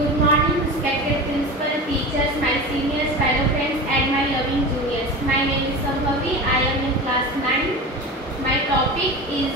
Good morning, respected principal, teachers, my seniors, fellow friends, and my loving juniors. My name is Sambhavi. I am in class 9. My topic is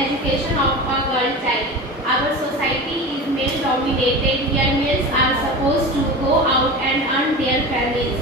education of a girl child. Our society is male dominated where males are supposed to go out and earn their families.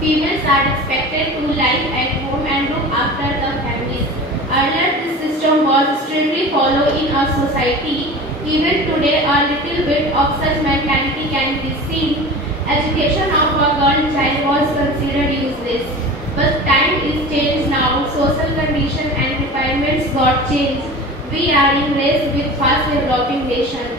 Females are expected to live at home and look after the families. Earlier this system was strictly followed in our society. Even today a little bit of such mentality can be seen. Education of a girl child was considered useless. But time is changed now. Social condition and requirements got changed. We are in race with fast developing nation.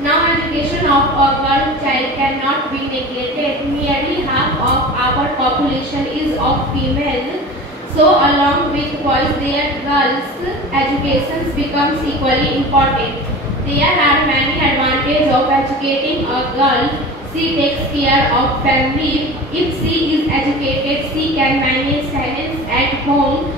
Now education of a girl child cannot be neglected. Nearly half of our population is of female. So along with boys, their girls' education becomes equally important. There are many advantages of educating a girl. She takes care of family. If she is educated, she can manage finance at home,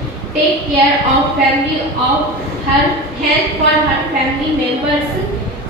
take care of family, of her help for her family members.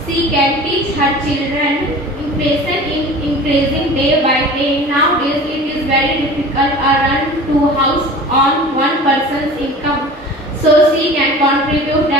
She can teach her children. Impression in increasing day by day. Nowadays, it is very difficult to run two house on one person's income. So she can contribute